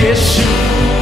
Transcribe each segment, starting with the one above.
Jesus.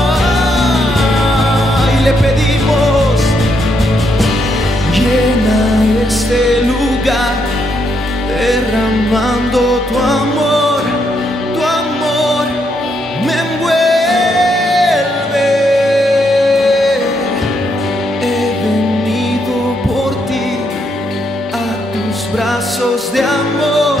De amor,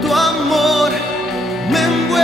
tu amor me envuelve.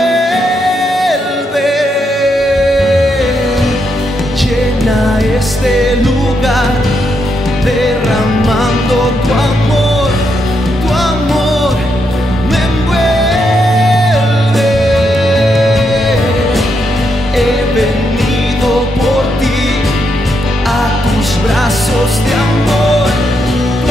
Llena este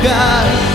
lugar.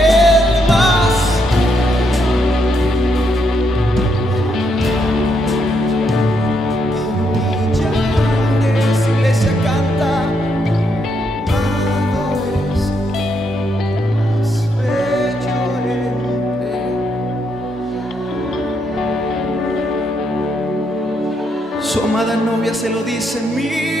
amada novia se lo dice mi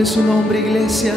es su nombre, iglesia.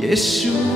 Jesús.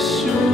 束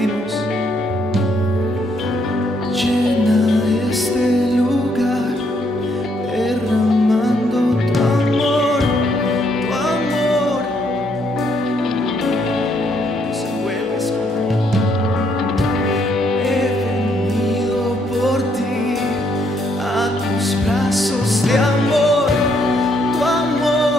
pedimos, llena este lugar.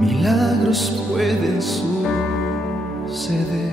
Milagros pueden suceder.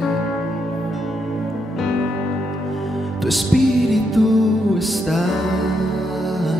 Tu espíritu está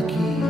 aquí.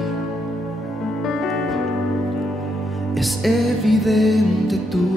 Es evidente tu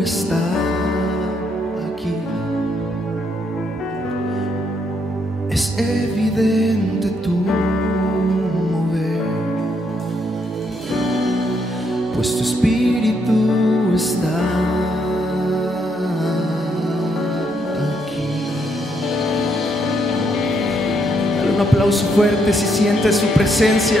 aplauso fuerte si sientes su presencia.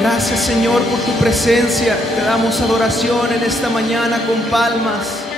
Gracias Señor por tu presencia. Te damos adoración en esta mañana con palmas.